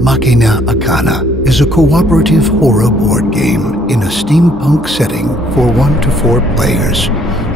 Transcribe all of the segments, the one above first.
Machina Arcana is a cooperative horror board game in a steampunk setting for one to four players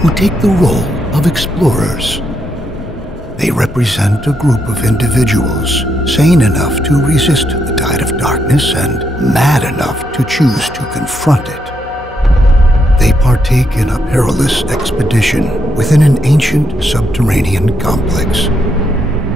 who take the role of explorers. They represent a group of individuals sane enough to resist the tide of darkness and mad enough to choose to confront it. They partake in a perilous expedition within an ancient subterranean complex.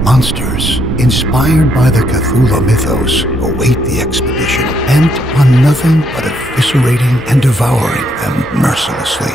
Monsters, inspired by the Cthulhu mythos, await the expedition bent on nothing but eviscerating and devouring them mercilessly.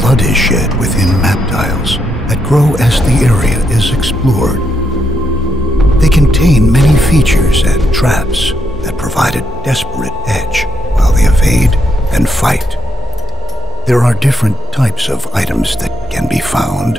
Blood is shed within map tiles that grow as the area is explored. They contain many features and traps that provide a desperate edge while they evade and fight. There are different types of items that can be found.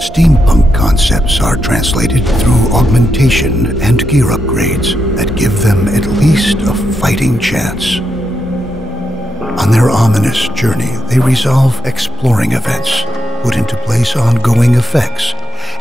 Steampunk concepts are translated through augmentation and gear upgrades that give them at least a fighting chance. On their ominous journey, they resolve exploring events, put into place ongoing effects,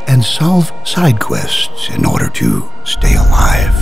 and solve side quests in order to stay alive.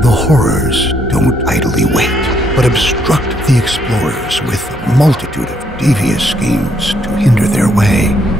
The horrors don't idly wait, but obstruct the explorers with a multitude of devious schemes to hinder their way.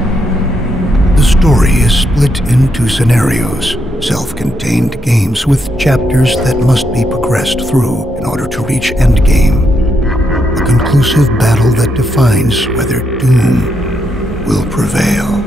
The story is split into scenarios, self-contained games with chapters that must be progressed through in order to reach endgame. A conclusive battle that defines whether doom will prevail.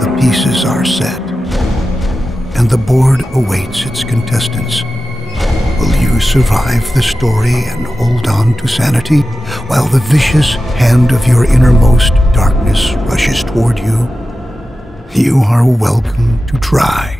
The pieces are set, and the board awaits its contestants. Will you survive the story and hold on to sanity while the vicious hand of your innermost darkness rushes toward you? You are welcome to try.